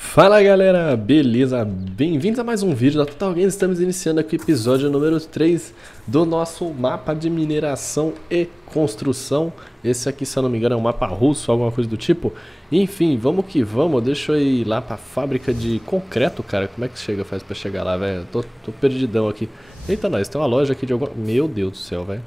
Fala galera, beleza? Bem-vindos a mais um vídeo da Total Games. Estamos iniciando aqui o episódio número 3 do nosso mapa de mineração e construção. Esse aqui, se eu não me engano, é um mapa russo, alguma coisa do tipo. Enfim, vamos que vamos. Deixa eu ir lá pra fábrica de concreto, cara. Como é que chega, faz pra chegar lá, velho? Tô, tô perdidão aqui. Eita, nós, tem uma loja aqui de alguma... Meu Deus do céu, velho.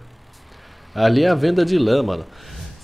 Ali é a venda de lã, mano.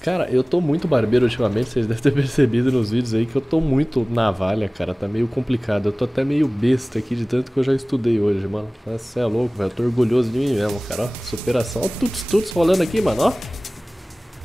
Cara, eu tô muito barbeiro ultimamente, vocês devem ter percebido nos vídeos aí que eu tô muito navalha, cara, tá meio complicado. Eu tô até meio besta aqui de tanto que eu já estudei hoje, mano. Você é louco, velho, eu tô orgulhoso de mim mesmo, cara, ó. Superação, ó, tudo, tudo rolando aqui, mano, ó.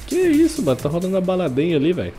Que isso, mano, tá rolando a baladinha ali, velho.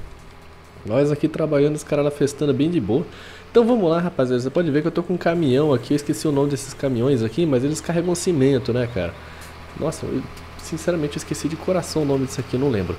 Nós aqui trabalhando, os caras lá festando bem de boa. Então vamos lá, rapaziada, você pode ver que eu tô com um caminhão aqui, eu esqueci o nome desses caminhões aqui, mas eles carregam cimento, né, cara. Nossa, eu, sinceramente esqueci de coração o nome disso aqui, não lembro.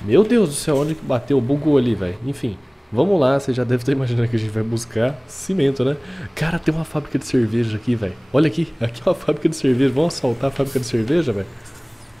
Meu Deus do céu, onde que bateu? Bugou ali, velho. Enfim, vamos lá. Você já deve estar imaginando que a gente vai buscar cimento, né? Cara, tem uma fábrica de cerveja aqui, velho. Olha aqui, aqui é uma fábrica de cerveja. Vamos assaltar a fábrica de cerveja, velho?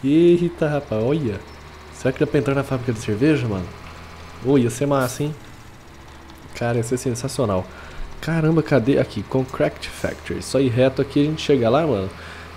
Eita, rapaz, olha. Será que dá pra entrar na fábrica de cerveja, mano? Oi, ia ser massa, hein? Cara, ia ser sensacional. Caramba, cadê? Aqui, Concrete Factory. Só ir reto aqui a gente chega lá, mano.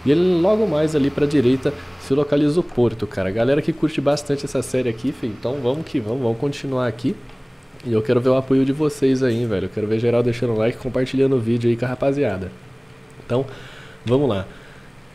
E ele logo mais ali pra direita se localiza o porto, cara. Galera que curte bastante essa série aqui, filho, então vamos que vamos, vamos continuar aqui. E eu quero ver o apoio de vocês aí, velho. Eu quero ver geral deixando like, compartilhando o vídeo aí com a rapaziada. Então, vamos lá.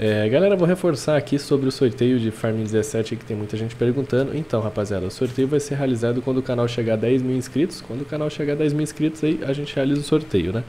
É, galera, vou reforçar aqui sobre o sorteio de Farming 17 que tem muita gente perguntando. Então, rapaziada, o sorteio vai ser realizado quando o canal chegar a 10 mil inscritos. Quando o canal chegar a 10 mil inscritos, aí a gente realiza o sorteio, né?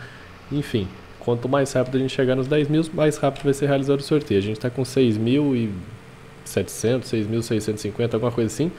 Enfim, quanto mais rápido a gente chegar nos 10 mil, mais rápido vai ser realizado o sorteio. A gente tá com 6 mil e 6.700, 6.650, alguma coisa assim.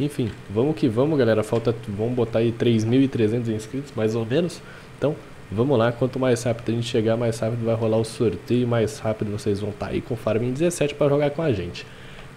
Enfim, vamos que vamos, galera. Falta, vamos botar aí 3.300 inscritos, mais ou menos. Então, vamos lá. Quanto mais rápido a gente chegar, mais rápido vai rolar o sorteio, mais rápido vocês vão estar tá aí com Farming 17 para jogar com a gente.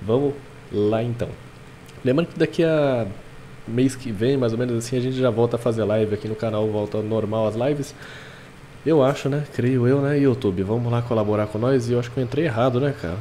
Vamos lá então. Lembrando que daqui a mês que vem, mais ou menos assim, a gente já volta a fazer live aqui no canal, volta normal as lives. Eu acho, né? Creio eu, né? YouTube, vamos lá colaborar com nós. E eu acho que eu entrei errado, né, cara?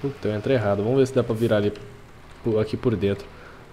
Puta, eu entrei errado. Vamos ver se dá pra virar ali aqui por dentro.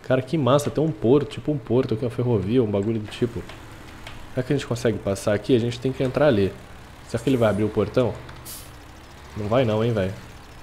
Cara, que massa. Tem um porto, tipo um porto aqui, uma ferrovia, um bagulho do tipo. Será que a gente consegue passar aqui? A gente tem que entrar ali. Será que ele vai abrir o portão? Não vai não, hein, velho.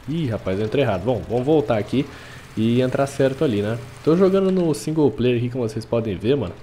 Ih, rapaz, eu entrei errado. Bom, vamos voltar aqui e entrar certo ali, né? Tô jogando no single player aqui, como vocês podem ver, mano.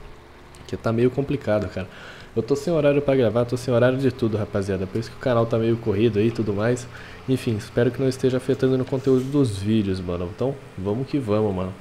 Que tá meio complicado, cara. Eu tô sem horário pra gravar, tô sem horário de tudo, rapaziada. Por isso que o canal tá meio corrido aí e tudo mais. Enfim, espero que não esteja afetando no conteúdo dos vídeos, mano. Então, vamos que vamos, mano.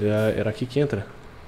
É, era aqui que entra?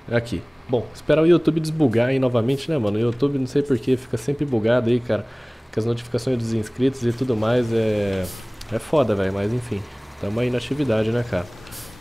É aqui. Bom, esperar o YouTube desbugar aí novamente, né, mano? O YouTube, não sei porquê, fica sempre bugado aí, cara. Com as notificações dos inscritos e tudo mais, é... É foda, velho, mas enfim. Tamo aí na atividade, né, cara?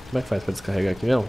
Como é que faz pra descarregar aqui mesmo?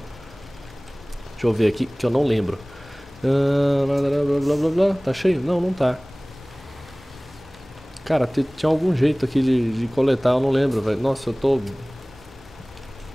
Deixa eu ver aqui, que eu não lembro. Ah, blá, blá, blá, blá, blá. Tá cheio? Não, não tá. Cara, tinha algum jeito aqui de, de coletar, eu não lembro, velho. Nossa, eu tô.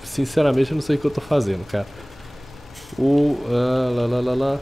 Sinceramente, eu não sei o que eu tô fazendo, cara. O. Ah, lá, lá, lá, lá.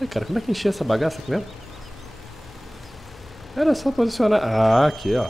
Ai, cara, como é que enchia essa bagaça aqui mesmo? Era só posicionar. Ah, aqui, ó.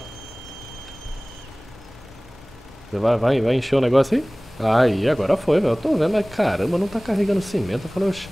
Vai, vai, vai encher o negócio aí? Aí, agora foi, velho. Eu tô vendo, mas caramba, não tá carregando cimento. Eu falei, oxe.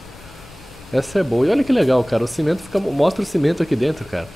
Essa é boa. E olha que legal, cara. O cimento fica. Mostra o cimento aqui dentro, cara.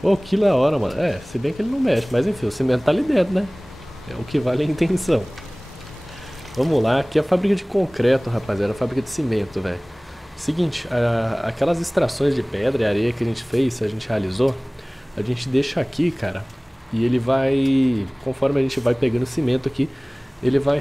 Pô, que da hora, mano. É, se bem que ele não mexe, mas enfim, o cimento tá ali dentro, né? É o que vale a intenção. Vamos lá, aqui é a fábrica de concreto, rapaziada, a fábrica de cimento, velho. Seguinte, a, aquelas extrações de pedra e areia que a gente fez, a gente realizou, a gente deixa aqui, cara, e ele vai, conforme a gente vai pegando cimento aqui, ele vai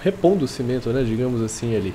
repondo o cimento, né, digamos assim, ali.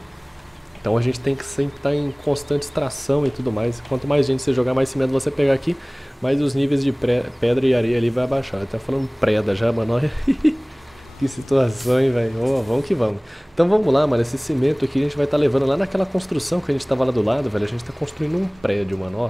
Então a gente tem que sempre estar em constante extração e tudo mais. Quanto mais gente você jogar, mais cimento você pegar aqui, mais os níveis de pedra e areia ali vai abaixar. Até falando preda já, mano. que situação, hein, velho. Oh, vamos que vamos. Então vamos lá, mano. Esse cimento aqui a gente vai estar tá levando lá naquela construção que a gente estava lá do lado, velho. A gente está construindo um prédio, mano, ó.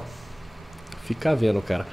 Fica vendo, cara.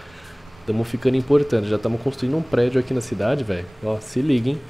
Estamos ficando importante. Já estamos construindo um prédio aqui na cidade, velho. Ó, se liga, hein.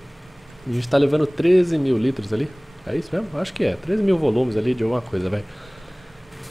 A gente está levando 13 mil litros ali. É isso mesmo? Acho que é. 13 mil volumes ali de alguma coisa, velho.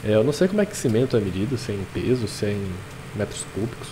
É, eu não sei como é que cimento é medido, sem peso, sem metros cúbicos.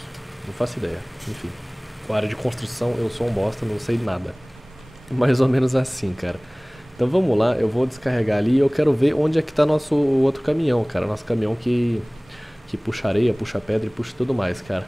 Não faço ideia. Enfim. Com a área de construção eu sou um bosta, não sei nada. Mais ou menos assim, cara. Então vamos lá, eu vou descarregar ali e eu quero ver onde é que tá nosso outro caminhão, cara. Nosso caminhão que, que puxa areia, puxa pedra e puxa tudo mais, cara.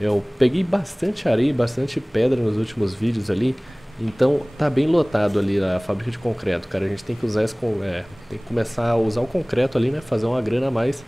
Eu peguei bastante areia bastante pedra nos últimos vídeos ali. Então tá bem lotado ali a fábrica de concreto, cara. A gente tem que usar esse, é, tem que começar a usar o concreto ali, né? Fazer uma grana a mais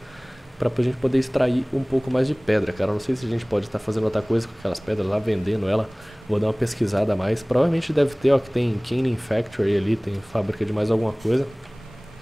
para a gente poder extrair um pouco mais de pedra, cara. Não sei se a gente pode estar tá fazendo outra coisa com aquelas pedras lá, vendendo ela. Vou dar uma pesquisada a mais. Provavelmente deve ter, ó, que tem Canning Factory ali, tem fábrica de mais alguma coisa.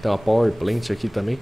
Tem uma Power Plant aqui também.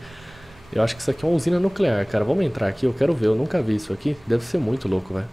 Eu acho que isso aqui é uma usina nuclear, cara. Vamos entrar aqui, eu quero ver. Eu nunca vi isso aqui. Deve ser muito louco, velho.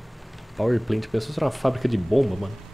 Power Plant, pensou ser uma fábrica de bomba, mano.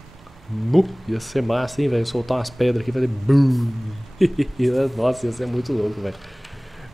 Nu, ia ser massa, hein, velho. Soltar umas pedras aqui e fazer BUM! Nossa, ia ser muito louco, velho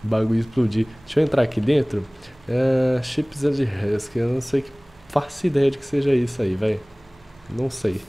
bagulho explodir. Deixa eu entrar aqui dentro. É, chips de Husk, eu não sei que faço ideia de que seja isso aí, velho. Não sei.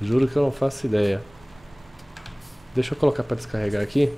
Juro que eu não faço ideia. Deixa eu colocar para descarregar aqui.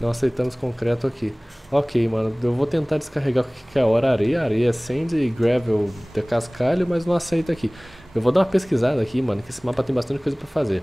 Não aceitamos concreto aqui. Ok, mano, eu vou tentar descarregar o que é hora areia. Areia sand e gravel de cascalho, mas não aceita aqui. Eu vou dar uma pesquisada aqui, mano, que esse mapa tem bastante coisa para fazer.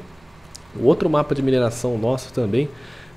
O outro mapa de mineração nosso também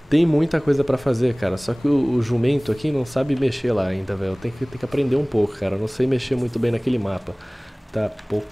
tem muita coisa para fazer, cara. Só que o, o, jumento aqui não sabe mexer lá ainda, velho. Tem que, tem que aprender um pouco, cara. Eu não sei mexer muito bem naquele mapa. Tá, pô.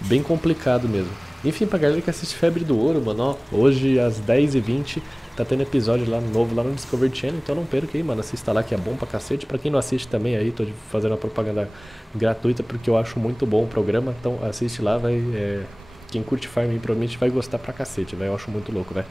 Bem complicado mesmo. Enfim, pra galera que assiste Febre do Ouro, mano, ó, hoje às 10h20 tá tendo episódio lá novo lá no Discovery Channel, então não perca aí, mano, assista lá que é bom pra cacete. Pra quem não assiste também aí, tô fazendo uma propaganda gratuita porque eu acho muito bom o programa, então assiste lá, vai. É... Quem curte Farming provavelmente vai gostar pra cacete, velho. Eu acho muito louco, velho.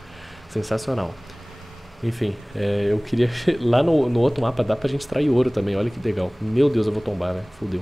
Sensacional. Enfim, é, eu queria. Lá no, no outro mapa dá pra gente extrair ouro também, olha que legal. Meu Deus, eu vou tombar, né? Fudeu.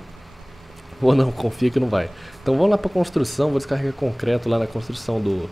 Ou não, confia que não vai. Então vamos lá pra construção, vou descarregar concreto lá na construção do.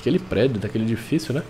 Aquele prédio, daquele edifício, né?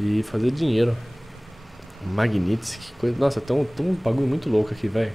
E fazer dinheiro. Magnites, que coisa. Nossa, tem um, tem um bagulho muito louco aqui, velho.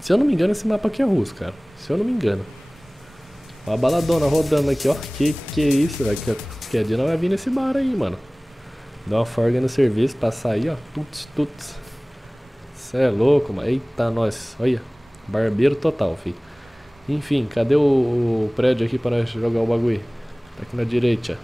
Se eu não me engano, esse mapa aqui é russo, cara. Se eu não me engano. Ó a baladona rodando aqui, ó. Que que é isso, velho? Que a Dina vai vir nesse bar aí, mano. Dá uma forga no serviço pra sair, ó. Tuts, tuts. Cê é louco, mano. Eita, nós. Olha. Barbeiro total, fi. Enfim, cadê o, o, prédio aqui para jogar o bagulho? Tá aqui na direita.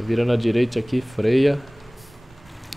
Virando a direita aqui, freia.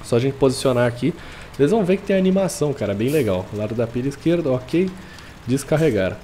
Só a gente posicionar aqui. Vocês vão ver que tem animação, cara. Bem legal. Lado da pilha esquerda, ok. Descarregar.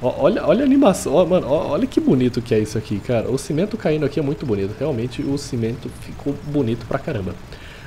Olha, olha a animação, ó, mano, ó, olha que bonito que é isso aqui, cara. O cimento caindo aqui é muito bonito, realmente o cimento ficou bonito pra caramba.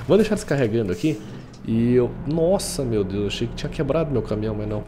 Vou deixar descarregando aqui e eu... Nossa, meu Deus, achei que tinha quebrado meu caminhão, mas não.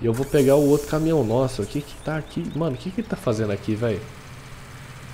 E eu vou pegar o outro caminhão nosso aqui que tá aqui. Mano, o que que ele tá fazendo aqui, velho?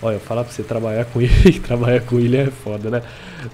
Olha, eu falar pra você trabalhar com ele, trabalhar com ele é foda, né?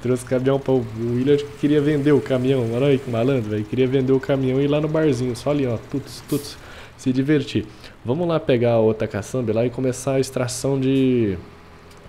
Trouxe caminhão para o William queria vender o caminhão, olha aí que malandro, velho. Queria vender o caminhão e ir lá no barzinho, só ali, ó, tuts, tuts, se divertir. Vamos lá pegar a outra caçamba lá e começar a extração de,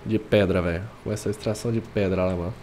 de pedra, velho. Começar a extração de pedra lá, mano.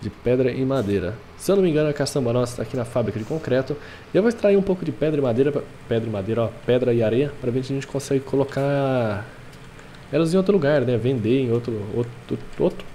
De pedra e madeira. Se eu não me engano, a caçamba nossa está aqui na fábrica de concreto. Eu vou extrair um pouco de pedra e madeira, pedra e madeira, ó, pedra e areia, para ver se a gente consegue colocar elas em outro lugar, né? Vender em outro, outro, outro,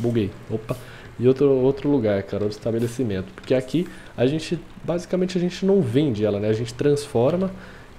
buguei, opa, em outro, outro lugar, cara, outro estabelecimento. Porque aqui a gente, basicamente a gente não vende ela, né? A gente transforma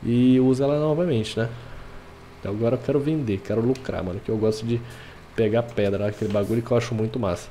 e usa ela novamente, né? Então agora eu quero vender, quero lucrar, mano, que eu gosto de pegar pedra, aquele bagulho que eu acho muito massa.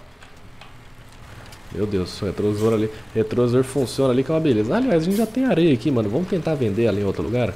Meu Deus, o retrosor ali, retrosor funciona ali que é uma beleza. Aliás, a gente já tem areia aqui, mano, vamos tentar vender ela em outro lugar?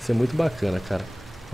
Isso é muito bacana, cara.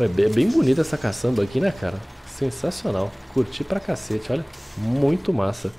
É bem, bonita essa caçamba aqui, né, cara? Sensacional. Curti pra cacete, olha. Muito massa.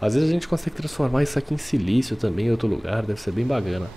Às vezes a gente consegue transformar isso aqui em silício também em outro lugar, deve ser bem bacana.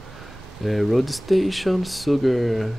É, road Station, Sugar,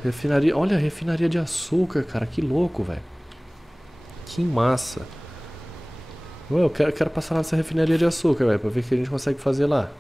refinaria. Olha, refinaria de açúcar, cara, que louco, velho. Que massa. Eu quero, quero passar nessa refinaria de açúcar, velho, pra ver o que a gente consegue fazer lá.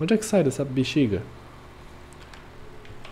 Onde é que sai dessa bexiga?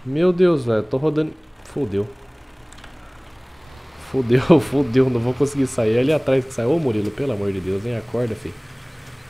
Meu Deus, velho, tô rodando. Fudeu. Fudeu, fudeu, não vou conseguir sair. É ali atrás que sai. Ô Murilo, pelo amor de Deus, nem acorda, filho.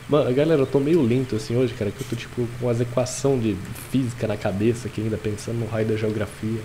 Mano, galera, eu tô meio lento assim hoje, cara, que eu tô tipo com as equações de física na cabeça aqui ainda, pensando no raio da geografia.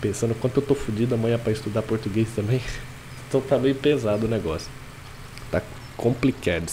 Pensando quanto eu tô fudido amanhã pra estudar português também. então tá meio pesado o negócio. Tá complicado.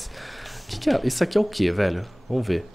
Que que é? Isso aqui é o que, velho? Vamos ver.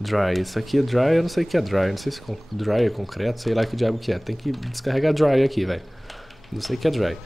Dry. Isso aqui é dry, eu não sei o que é dry. Não sei se dry é concreto, sei lá que diabo que é. Tem que descarregar dry aqui, velho. Não sei o que é dry.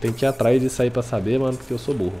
Tem que ir atrás disso aí pra saber, mano, porque eu sou burro.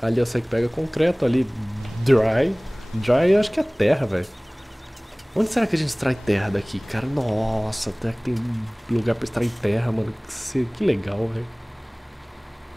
Ali eu sei que pega concreto, ali dry. Dry eu acho que é terra, velho. Onde será que a gente extrai terra daqui, cara? Nossa, até que tem lugar pra extrair terra, mano. Que, que legal, velho.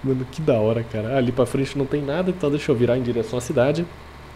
Mano, que da hora, cara. Ali pra frente não tem nada, então deixa eu virar em direção à cidade.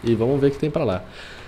E vamos ver o que tem pra lá.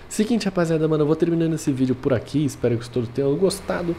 Seguinte, rapaziada, mano, eu vou terminando esse vídeo por aqui. Espero que todos tenham gostado.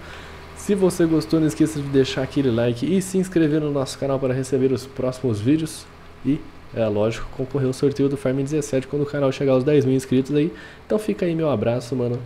Se você gostou, não esqueça de deixar aquele like e se inscrever no nosso canal para receber os próximos vídeos. E, é lógico, concorrer ao sorteio do Farm 17 quando o canal chegar aos 10 mil inscritos aí. Então fica aí meu abraço, mano.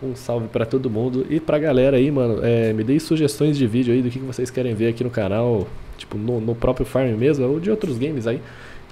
Um salve para todo mundo e pra galera aí, mano. É, me deem sugestões de vídeo aí do que, que vocês querem ver aqui no canal, tipo no, no próprio Farm mesmo, ou de outros games aí.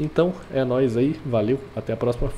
Então é nóis aí, valeu, até a próxima.